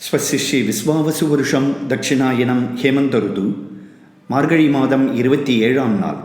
ஸ்வஸ்ய ஸ்ரீ விஸ்வாவசு வருஷம் தட்சிணாயனம் ஹேமந்த ருது மார்கழி மாதம் இருபத்தி ஏழாம் நாள்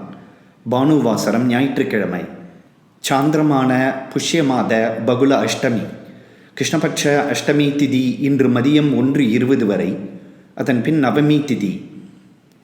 பானுவாசரம் ஞாயிற்றுக்கிழமை சாந்திரமான புஷ்ய மாத பகுல அஷ்டமி கிருஷ்ணபட்ச அஷ்டமி திதி இன்று மதியம் ஒன்று இருபது வரை அதன் பின் நவமி திதி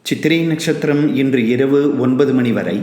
சித்திரை நட்சத்திரம் இன்று இரவு ஒன்பது மணி வரை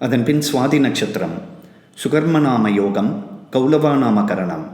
அதன் பின் சுவாதி நட்சத்திரம் சுகர்மநாம யோகம் கௌலவா நாமகரணம்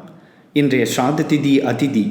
இன்றைய சாத திதி அதிதி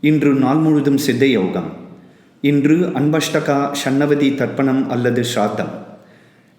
இன்று நாள் முழுதும் சித்த யோகம் இன்று அன்பஷ்டகா ஷண்ணவதி தர்ப்பணம் அல்லது ஸ்ராத்தம்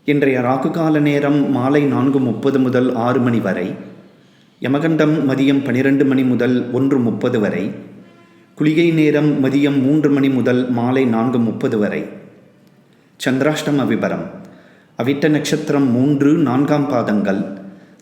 இன்றைய ராகுகால நேரம் மாலை நான்கு முப்பது முதல் ஆறு மணி வரை. யமகண்டம் மதியம் பனிரெண்டு மணி முதல் ஒன்று முப்பது வரை. குளிகை நேரம் மதியம் மூன்று மணி முதல் மாலை நான்கு முப்பது வரை. சந்திராஷ்டம விபரம். அவிட்ட நட்சத்திரம் மூன்று நான்காம் பாதங்கள்.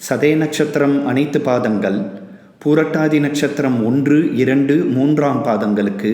சதய நட்சத்திரம் அனைத்து பாதங்கள். பூரட்டாதி நட்சத்திரம் ஒன்று இரண்டு மூன்றாம் பாதங்களுக்கு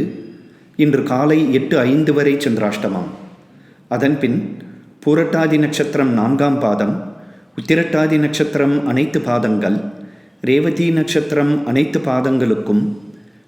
இன்று காலை எட்டு ஐந்து வரை சந்திராஷ்டமம். அதன்பின் பூரட்டாதி நட்சத்திரம் நான்காம் பாதம் உத்திரட்டாதி நட்சத்திரம் அனைத்து பாதங்கள் ரேவதி நட்சத்திரம் அனைத்து பாதங்களுக்கும்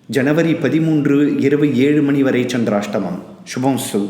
ஜனவரி பதிமூன்று இரவு ஏழு மணி வரை சந்திராஷ்டமம். சுபம் சு